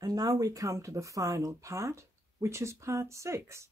and now we come to the final part, which is part six.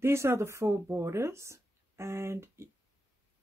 These are the four borders and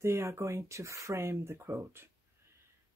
they are going to frame the quilt.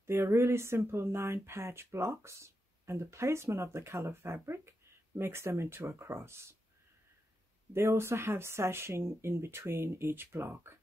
They are really simple nine patch blocks and the placement of the color fabric makes them into a cross. They also have sashing in between each block.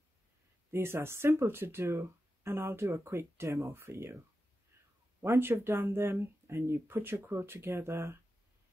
These are simple to do and I'll do a quick demo for you. Once you've done them and you put your quilt together,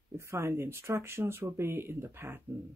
you find the instructions will be in the pattern.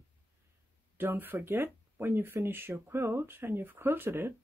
Don't forget when you finish your quilt and you've quilted it,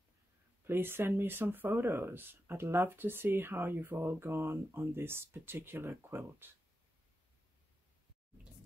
please send me some photos. I'd love to see how you've all gone on this particular quilt.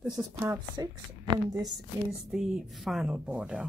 This is part six and this is the final border.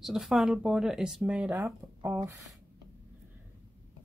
So the final border is made up of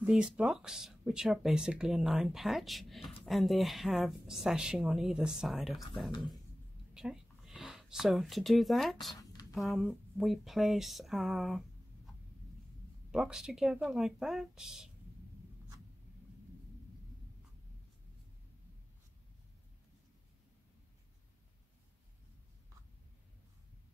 these blocks, which are basically a nine patch, and they have sashing on either side of them. Okay, so to do that, um, we place our blocks together like that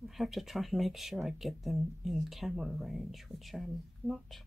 I have to try and make sure I get them in camera range, which I'm not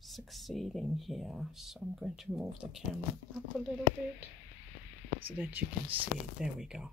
succeeding here. So I'm going to move the camera up a little bit so that you can see it. There we go.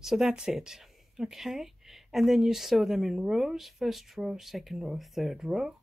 So that's it. Okay. And then you sew them in rows, first row, second row, third row.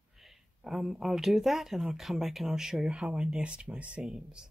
Um, I'll do that and I'll come back and I'll show you how I nest my seams.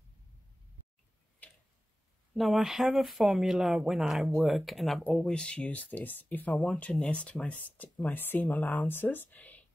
Now I have a formula when I work and I've always used this. If I want to nest my, my seam allowances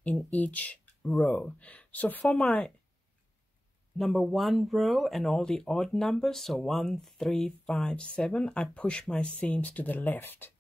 in each row. So for my number one row and all the odd numbers, so one, three, five, seven, I push my seams to the left.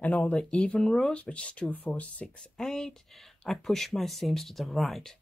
And all the even rows, which is two, four, six, eight, I push my seams to the right.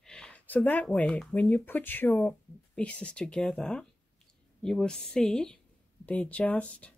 So that way, when you put your pieces together, you will see they just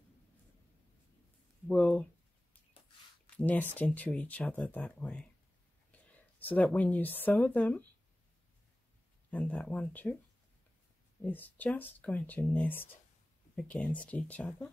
will nest into each other that way. So that when you sew them, and that one too, is just going to nest against each other.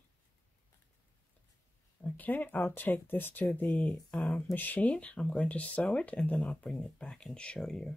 Okay, I'll take this to the uh, machine. I'm going to sew it and then I'll bring it back and show you.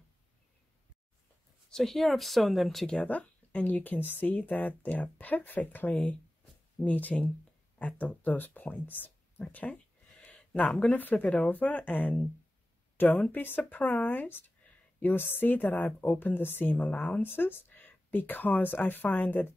So here I've sewn them together and you can see that they are perfectly meeting at the, those points. Okay, now I'm going to flip it over and don't be surprised. You'll see that I've opened the seam allowances because I find that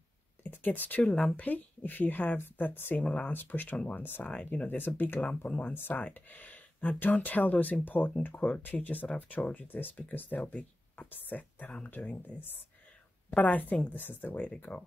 it gets too lumpy if you have that seam allowance pushed on one side. You know, there's a big lump on one side. Now, don't tell those important quilt teachers that I've told you this because they'll be upset that I'm doing this. But I think this is the way to go.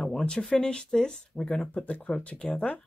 Now, once you finish this, we're going to put the quilt together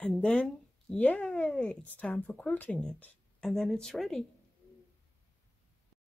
and then, yay, it's time for quilting it. And then it's ready.